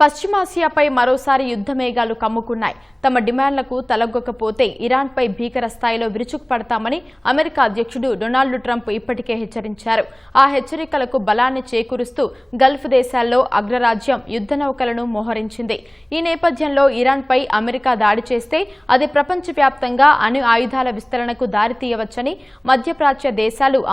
పశ్చిమాసియాపై మరోసారి యుద్ధ మేఘాలు కమ్ముకున్నాయి. తమ డిమాండ్లకు తలగొకపోతే ఇరాన్పై భీకర స్థాయిలో విరుచుకుపడతామని అమెరికా అధ్యక్షుడు డొనాల్డ్ ట్రంప్ ఇప్పటికే హెచ్చరించారు. ఆ హెచ్చరికలకు బలాన్ని చేకూరుస్తూ గల్ఫ్ దేశాల్లో అగ్రరాజ్యం యుద్ధ నౌకలను మోహరించింది. ఈ నేపథ్యంలో ఇరాన్పై అమెరికా దాడి చేస్తే అది ప్రపంచవ్యాప్తంగా అణు ఆయుధాల విస్తరణకు దారితీయవచ్చని మధ్యప్రాచ్య దేశాలు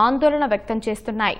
ఆందోళన వ్యక్తం చేస్తున్నాయి.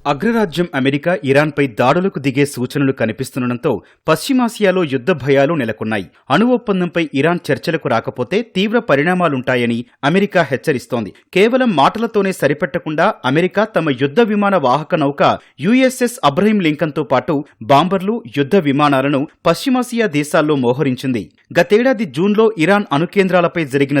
అగ్రరాజ్యం అమెరికా ఇరాన్పై దాడులకు దిగే సూచనలు కనిపిస్తుండటంతో పశ్చిమాసియాలో యుద్ధ భయాలు నెలకొన్నాయి. అణు ఒప్పందంపై ఇరాన్ చర్చలకు రాకపోతే తీవ్ర పరిణామాలుంటాయని అమెరికా హెచ్చరిస్తోంది. కేవలం మాటలతోనే సరిపెట్టకుండా అమెరికా తమ యుద్ధ విమాన వాహక నౌక యుఎస్ఎస్ అబ్రహీం లింకన్తో పాటు బాంబర్లు యుద్ధ విమానాలను పశ్చిమాసియా దేశాల్లో మోహరించింది. గతేడాది జూన్లో ఇరాన్ అణుకేంద్రాలపై జరిగిన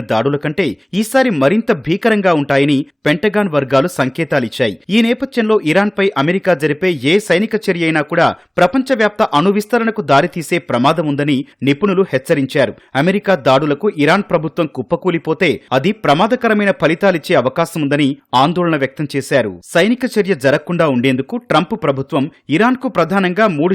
దాడుల కంటే ఈసారి మరింత భీకరంగా ఉంటాయని పెంటగాన్ వర్గాలు సంకేతాలిచ్చాయి. ఈ నేపథ్యంలో ఇరాన్ ఇరాన్పై అమెరికా జరిపే ఏ సైనిక చర్య అయినా కూడా ప్రపంచవ్యాప్త అణు విస్తరణకు దారితీసే ప్రమాదం ఉందని నిపుణులు హెచ్చరించారు. అమెరికా దాడులకు ఇరాన్ ప్రభుత్వం కుప్పకూలిపోతే అది ప్రమాదకరమైన ఫలితాలిచ్చే అవకాశం ఉందని ఆందోళన వ్యక్తం చేశారు. సైనిక చర్య జరగకుండా ఉండేందుకు ట్రంప్ ప్రభుత్వం ఇరాన్కు ప్రధానంగా మూడు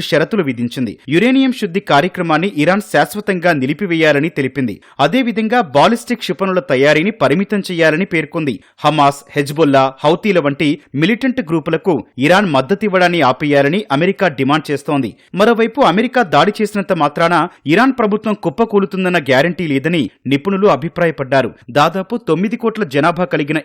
షరతులు విధించింది. యురేనియం శుద్ధి కార్యక్రమాన్ని ఇరాన్ శాశ్వతంగా నిలిపివేయాలని తెలిపింది. అదేవిధంగా బాలిస్టిక్ క్షిపణుల తయారీని పరిమితం చేయాలని పేర్కొంది. హమాస్ హెజ్బొల్లా హౌతీల వంటి మిలిటెంట్ గ్రూపులకు ఇరాన్ మద్దతివ్వడాన్ని ఆపేయాలని అమెరికా డిమాండ్ చేస్తోంది. మరోవైపు అమెరికా దాడి చేసినంత మాత్రాన ఇరాన్ ప్రభుత్వం కుప్పకూలుతుందన్న గ్యారంటీ లేదని నిపుణులు అభిప్రాయపడ్డారు. దాదాపు తొమ్మిది కోట్ల జనాభా కలిగిన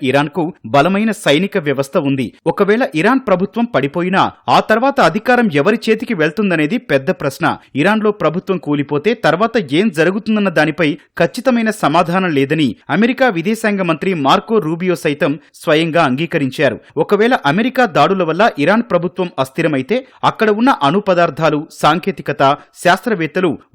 ఇరాన్కు బలమైన సైనిక వ్యవస్థ ఉంది. ఒకవేళ ఇరాన్ ప్రభుత్వం పడిపోయినా ఆ తర్వాత అధికారం ఎవరి చేతికి వెళ్తుందనేది పెద్ద ప్రశ్న. ఇరాన్లో ప్రభుత్వం కూలిపోతే తర్వాత ఏం జరుగుతుందన్న దానిపై ఖచ్చితమైన సమాధానం లేదని అమెరికా విదేశాంగ మంత్రి మార్కో రూబియో సైతం స్వయంగా అంగీకరించారు. ఒకవేళ అమెరికా దాడుల వల్ల ఇరాన్ ప్రభుత్వం అస్థిరమైతే అక్కడ ఉన్న అణు పదార్థాలు సాంకేతికత శాస్త్రవేత్తలు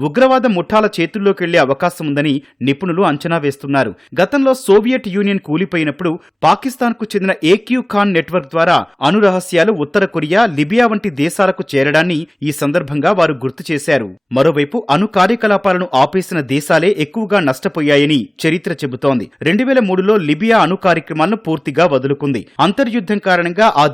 ఉగ్రవాద ముఠాల చేతుల్లోకెళ్ళే అవకాశం ఉందని నిపుణులు అంచనా వేస్తున్నారు. గతంలో సోవియట్ యూనియన్ కూలిపోయినప్పుడు పాకిస్తాన్కు చెందిన ఏక్యూ ఖాన్ నెట్వర్క్ ద్వారా అణు రహస్యాలు ఉత్తర కొరియా లిబియా వంటి దేశాలకు చేరడాన్ని ఈ సందర్భంగా వారు గుర్తు చేశారు. మరోవైపు అణు కార్యకలాపాలను ఆపేసిన దేశాలే ఎక్కువగా నష్టపోయాయని చరిత్ర చెబుతోంది. రెండు వేల మూడులో లిబియా అణు కార్యక్రమాలను పూర్తిగా వదులుకుంది. అంతర్యుద్ధం కారణంగా ఆ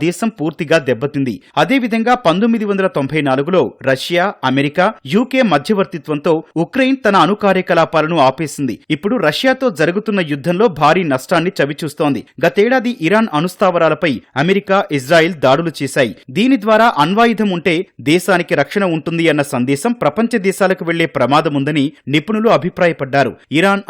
దేశం పూర్తిగా దెబ్బతింది. అదేవిధంగా పంతొమ్మిది వందల తొంభై నాలుగులో రష్యా అమెరికా యూకే మధ్యవర్తిత్వంతో ఉక్రెయిన్ తన అణు కార్యకలాపాలను ఆపేసింది. ఇప్పుడు రష్యాతో జరుగుతున్న యుద్ధంలో భారీ నష్టాన్ని చవిచూస్తోంది. గతేడాది ఇరాన్ అణుస్థావరాలపై అమెరికా ఇజ్రాయెల్ దాడులు చేశాయి. దీని ద్వారా అణ్వాయుధం ఉంటే దేశానికి రక్షణ ఉంటుంది అన్న సందేశం ప్రపంచ దేశాలకు వెళ్ళే ప్రమాదం ఉందని నిపుణులు అభిప్రాయపడ్డారు. ఇరాన్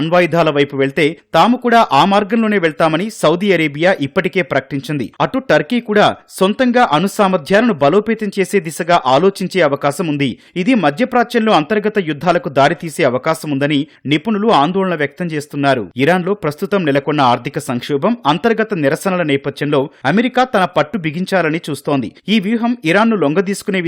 అణ్వాయుధాల వైపు వెళ్తే తాము కూడా ఆ మార్గంలోనే వెళ్తామని సౌదీ అరేబియా ఇప్పటికే ప్రకటించింది. అటు టర్కీ కూడా సొంతంగా అణు సామర్థ్యాలను బలోపేతం చేసే దిశగా ఆలోచించే అవకాశం ఉంది. ఇది మధ్యప్రాచ్యంలో అంతర్గత యుద్ధాలకు దారితీసే అవకాశం ఉందని నిపుణులు ఆందోళన వ్యక్తం చేస్తున్నారు. ఇరాన్లో ప్రస్తుతం నెలకొన్న ఆర్థిక సంక్షోభం అంతర్గత నిరసనల నేపథ్యంలో అమెరికా తన పట్టు బిగించాలని చూస్తోంది. ఈ వ్యూహం ఇరాన్ను లొంగదీసుకునే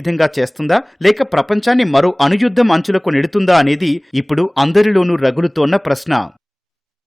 విధంగా చేస్తుందా లేక ప్రపంచాన్ని మరో అణుయుద్ధం అంచులకు నెడుతుందా అనేది ఇప్పుడు అందరిలోనూ రగులుతోన్న ప్రశ్న.